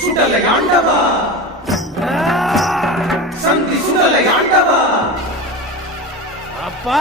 சுடலை ஆண்டவா. சந்தி சுடலை ஆண்டவா. அப்பா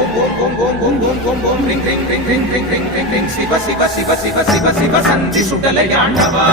ஓம் ஓம் ஓம் ஓம் ஓம் ஓம் ஓம் ஓம். ரிங் ரிங் ரிங் ரிங் ரிங் ரிங் ரிங் ரிங். சிவ சிவ சிவ சிவ சிவ சிவ சந்தி சுடலை ஆண்டவா.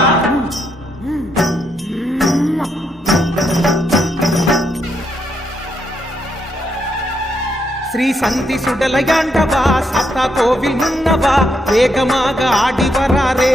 ஸ்ரீ சந்தி சுடலையாண்டவா சத்தா கோவில் முன்னவா வேகமாக ஆடி வராரே.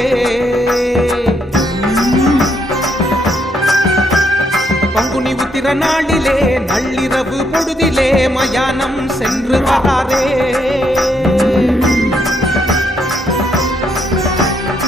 பங்குனி உத்திர நாளிலே நள்ளிரவு பொழுதிலே மயானம் சென்று வராரே.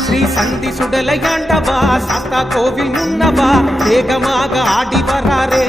ஸ்ரீ சந்தி சுடலையாண்டவா சத்தா கோவில் முன்னவா வேகமாக ஆடி வராரே.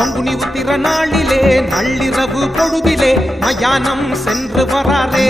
பங்குனி உத்திர நாளிலே நள்ளிரவு பொழுதிலே மயானம் சென்று வராரே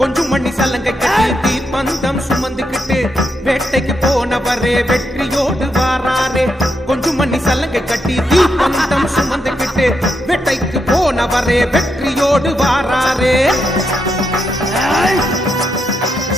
கொஞ்சம் மணி சலங்கை கட்டி தீப்பந்தம் சுமந்துக்கிட்டு வேட்டைக்கு போனவரே வெற்றியோடு வாராரே. கொஞ்சம் மணி சலங்கை கட்டி தீப்பந்தம் சுமந்துக்கிட்டு வேட்டைக்கு போனவரே வெற்றியோடு வாராரே.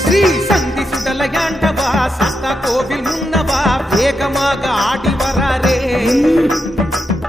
ஸ்ரீ சந்தி சுடலையாண்டவா சத்தா கோவில் முன்னவா வேகமாக ஆடி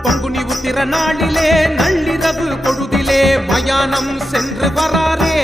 பங்குனி உத்திர நாளிலே நள்ளிரவு பொழுதிலே மயானம் சென்று வராரே.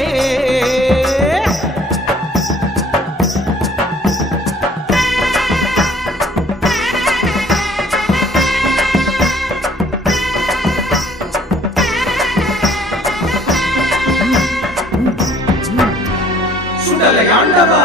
சுடலை ஆண்டவா.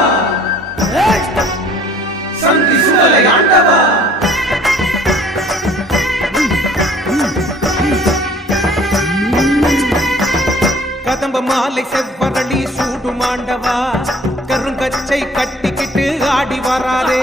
சந்தி சுடலை ஆண்டவா. மாலை செவ்வரளி சூடு மாண்டவா கருங்கச்சை கட்டிக்கிட்டு ஆடி வராரே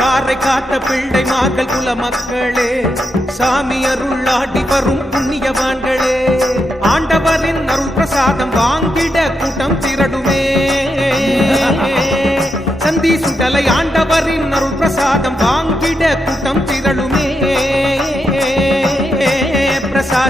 காரை காட்ட பிள்ளை மார்கள் குல மக்களே சாமி அருளாடி வரும் புண்ணியவான்களே ஆண்டவரின் அருள் பிரசாதம் வாங்கிட கூட்டம் திரடுமே. சந்தி சுடலை ஆண்டவரின் அருள் பிரசாதம் வாங்க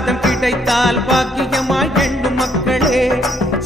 பாதம் கிடைத்தால் பாக்கியமாய் எண்ணும் மக்களே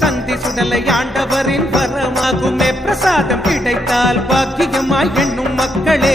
சந்தி சுடலை ஆண்டவரின் வரமாகுமே. பிரசாதம் கிடைத்தால் பாக்கியமாய் எண்ணும் மக்களே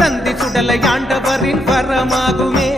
சந்தி சுடலை ஆண்டவரின் வரமாகுமே.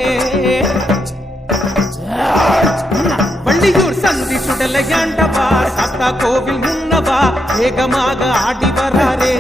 வள்ளியூர் சந்தி சுடலை ஆண்டவா சத்தா கோவில் முன்னவா வேகமாக ஆடி வராரே.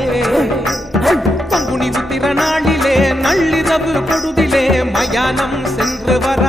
பங்குனி உத்திர நாளிலே நள்ளிரவு பொழுதிலே மயானம் சென்று வர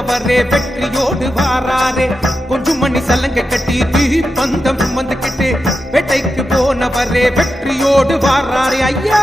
வேட்டைக்கு போனவரே வெற்றியோடு வாராரே. கொஞ்சம் மணி சலங்கை கட்டி தீப்பந்தம் வந்துகிட்டு வேட்டைக்கு போனவரே வெற்றியோடு வாராரே. ஐயா!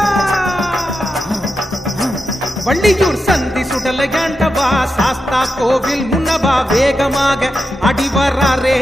வள்ளியூர் சந்தி சுடலையாண்டவா சாஸ்தா கோவில் முன்னவா வேகமாக அடிவராரே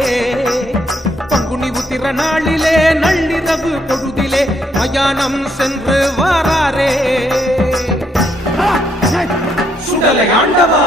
பங்குனி உத்திர நாளிலே நள்ளிரவு பொழுதிலே மயானம் சென்று வாராரே. சுடலை ஆண்டவா!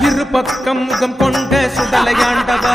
இரு பக்கம் முகம் கொண்ட சுடலையாண்டவா?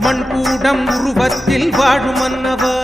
மண் கூடம் உருவத்தில் வாழும் மன்னவா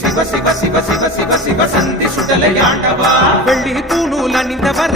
சிவ சிவ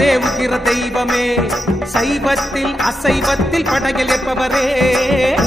தேவுகிற தெய்வமே சைவத்தில் அசைவத்தில் படகில் எப்பவரே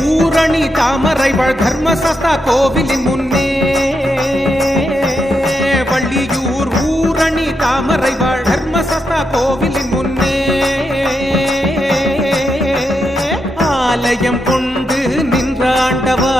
ஊரணி தாமரை தர்மசஸ்தா கோவிலின் முன்னே. வள்ளியூர் ஊரணி தாமரை தர்மசஸ்தா கோவிலின் முன்னே. ஆலயம் கொண்டு நின்றாண்டவா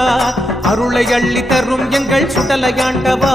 அருளை அள்ளி தரும் எங்கள் சுடலையாண்டவா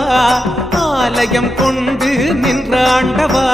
ஆலயம் கொண்டு நின்றாண்டவா?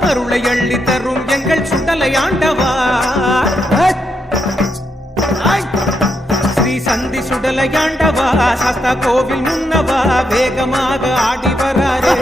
அருளை அள்ளி தரும் எங்கள் சுடலை ஆண்டவா? ஸ்ரீ சந்தி சுடலை ஆண்டவா சஸ்தா கோவில் முன்னவா வேகமாக ஆடி வராரே.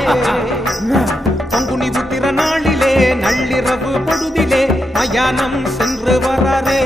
பங்குனி உத்திர நாளிலே நள்ளிரவு பொழுதிலே மயானம் சென்று வராரே.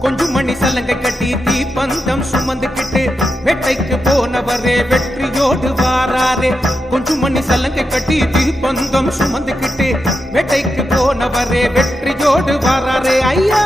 கொஞ்சம் மணி மணி சலங்கை கட்டி தீப்பந்தம் சுமந்துக்கிட்டு வேட்டைக்கு போனவரே வெற்றியோடு வாராரே. கொஞ்சம் மணி சலங்கை கட்டி திருப்பந்தம் சுமந்துக்கிட்டு வேட்டைக்கு போனவரே வெற்றியோடு வாராரே. ஐயா!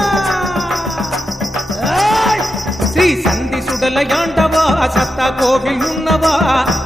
ஸ்ரீ சந்தி சுடலையாண்டவா சத்தா கோவில் முன்னவா.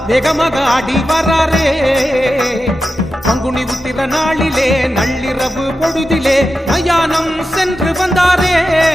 வேகமாக ஆடி வராரே. பங்குனி உத்திர நாளிலே நள்ளிரவு பொழுதிலே மயானம் சென்று வந்தாரே.